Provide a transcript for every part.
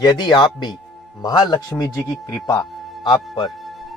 यदि आप भी महालक्ष्मी जी की कृपा आप पर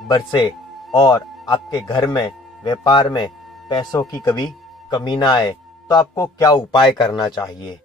बरसे और आपके घर में, व्यापार में पैसों की कभी कमी ना आए तो आपको क्या उपाय करना चाहिए?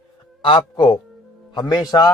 आपको हमेशा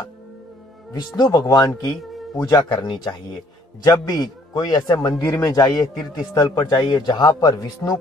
विष्णु भगवान की पूजा करनी चाहिए। जब भी कोई ऐसे मंदिर में जाइए तीर्थ स्थल पर जाइए, जहाँ पर विष्णु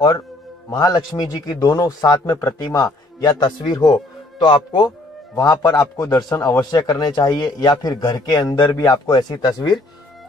और महालक्ष्मी जी की दोनों साथ में प्रतिमा या तस्वीर हो तो आपको वहाँ पर आपको दर्शन अवश्य करने चाहिए या फिर घर के अंदर भी आपको ऐसी तस्वीर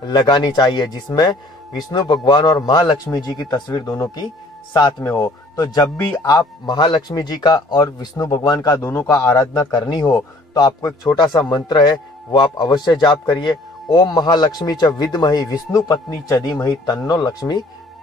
लगानी चाहिए जिसमें विष्णु भगवान और महालक्ष्मी जी की तस्वीर दोनों की साथ में हो। तो जब भी आप महालक्ष्मी जी का और विष्णु भगवान का दोनों का आराधना करनी हो तो आपको एक छोटा सा मंत्र है, वो आप अवश्य जाप करिए। ओम महालक्ष्मी च विद्मही विष्णु पत्नी च धीमहि तन्नो लक्ष्मी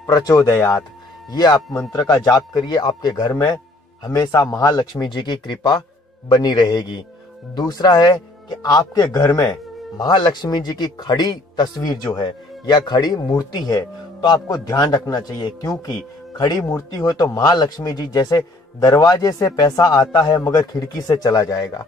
प्रचोदयात। ये आप मंत्र का जाप करिए। आपके घर में हमेशा महालक्ष्मी जी की कृपा बनी रहेगी। दूसरा है कि आपके घर में महालक्ष्मी जी की खड़ी तस्वीर जो है या खड़ी मूर्ति है तो आपको ध्यान रखना चाहिए, क्योंकि खड़ी मूर्ति हो तो महालक्ष्मी जी जैसे दरवाजे से पैसा आता है, मगर खिड़की से चला जाएगा।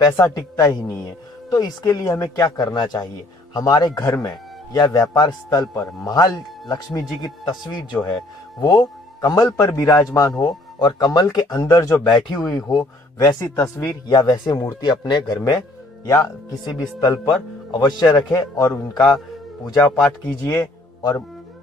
पैसा टिकता ही नहीं है। तो इसके लिए हमें क्या करना चाहिए? हमारे घर में या व्यापार स्थल पर महालक्ष्मी जी की तस्वीर जो है, वो कमल पर विराजमान हो और कमल के अंदर जो बैठी हुई हो, वैसी तस्वीर या वैसी मूर्ति अपने घर में या किसी भी स्थल पर अवश्य रखें और उनका पूजा पाठ कीजिए और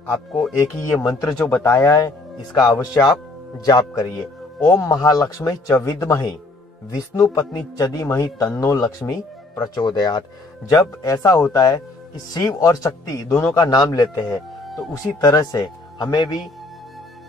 आपको एक ही ये मंत्र जो बताया है, इसका अवश्य आप जाप करिए। ओम महालक्ष्मी च विद्महे विष्णु पत्नी चदी मही तन्नो लक्ष्मी प्रचोदयात। जब ऐसा होता है कि शिव और शक्ति दोनों का नाम लेते हैं तो उसी तरह से हमें भी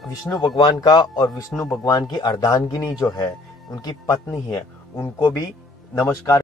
विष्णु भगवान का और विष्णु भगवान की अर्धांगिनी जो है, उनकी पत्नी है, उनको भी नमस्कार